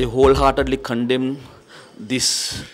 I wholeheartedly condemn this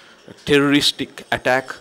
terroristic attack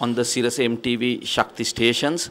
on the Sirasa MTV Shakti stations.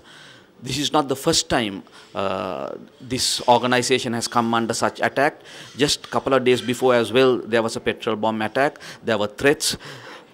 This is not the first time uh, this organization has come under such attack. Just a couple of days before as well, there was a petrol bomb attack. There were threats.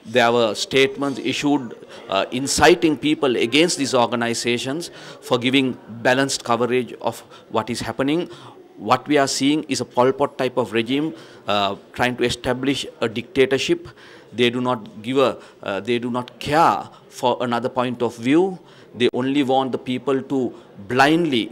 There were statements issued uh, inciting people against these organizations for giving balanced coverage of what is happening. What we are seeing is a Pol Pot type of regime uh, trying to establish a dictatorship. They do not give a, uh, they do not care for another point of view. They only want the people to blindly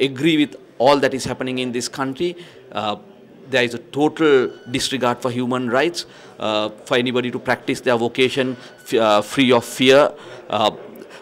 agree with all that is happening in this country. Uh, there is a total disregard for human rights, uh, for anybody to practice their vocation uh, free of fear. Uh,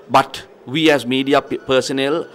but we as media personnel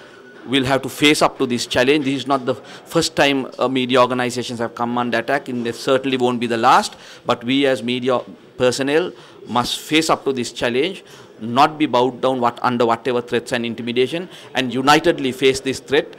will have to face up to this challenge. This is not the first time uh, media organizations have come under attack, and it certainly won't be the last. But we as media personnel must face up to this challenge, not be bowed down what, under whatever threats and intimidation, and unitedly face this threat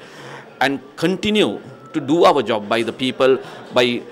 and continue to do our job by the people, by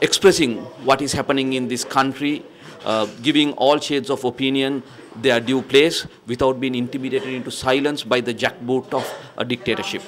expressing what is happening in this country, uh, giving all shades of opinion their due place without being intimidated into silence by the jackboot of a dictatorship.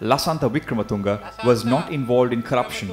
Lasantha Wickrematunge was not involved in corruption.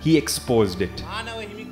He exposed it.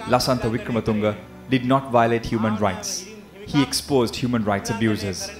Lasantha Wickrematunge did not violate human rights. He exposed human rights abuses.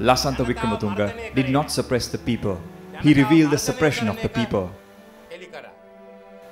Lasantha Wickrematunge did not suppress the people. He revealed the suppression of the people.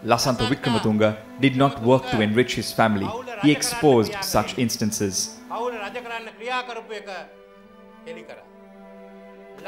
Lasantha Wickrematunge did not work to enrich his family. He exposed such instances.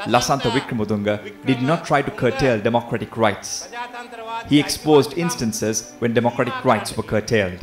Lasantha Wickrematunge did not try to curtail democratic rights. He exposed instances when democratic rights were curtailed.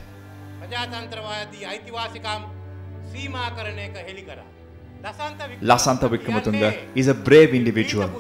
Lasantha Wickrematunge is a brave individual.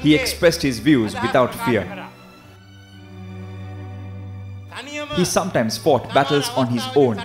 He expressed his views without fear. He sometimes fought battles on his own.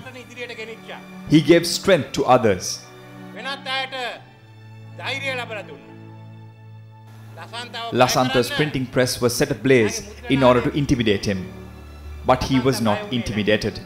He gave strength to others. Lasantha's printing press was set ablaze in order to intimidate him. But he was not intimidated.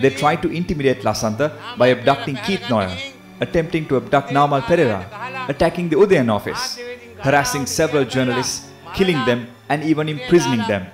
They tried to intimidate Lasantha by abducting Keith Noyahr, attempting to abduct Namal Perera, attacking the Uthayan office, harassing several journalists, killing them and even imprisoning them.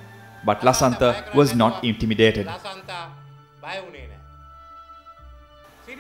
But Lasantha was not intimidated.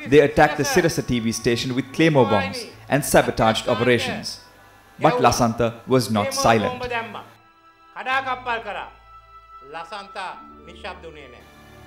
They attacked the Sirasa TV station with claymore bombs and sabotaged operations. But Lasantha was not silent.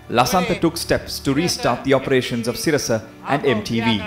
Lasantha took steps to restart the operations of Sirasa and MTV.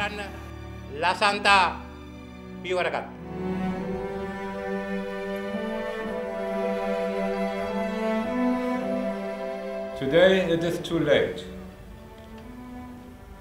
Today it is too late.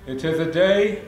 It is a day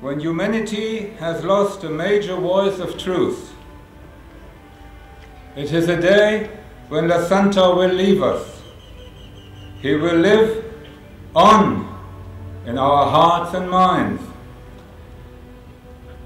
when humanity has lost a major voice of truth. It is a day when Lasantha will leave us. He will live on in our hearts and minds.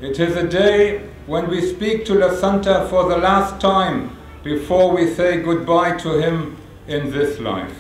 It is a day when we speak to Lasantha for the last time before we say goodbye to him in this life.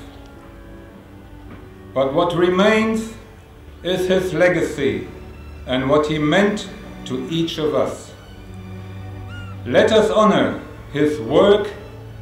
But what remains is his legacy and what he meant to each of us. Let us honor his work,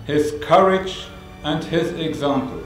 his courage, and his example.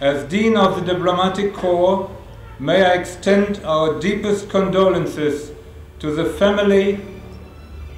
As Dean of the Diplomatic Corps, may I extend our deepest condolences to the family,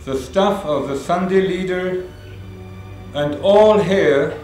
the staff of the Sunday leader, and all here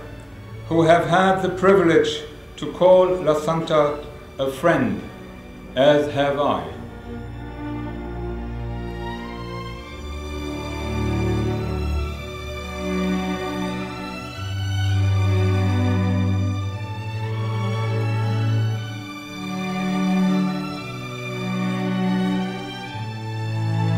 who have had the privilege to call Lasantha a friend, as have I.